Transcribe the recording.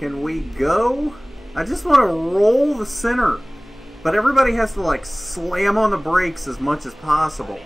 Can we go? I just want to roll the center. But everybody has to like slam on the brakes as much as possible.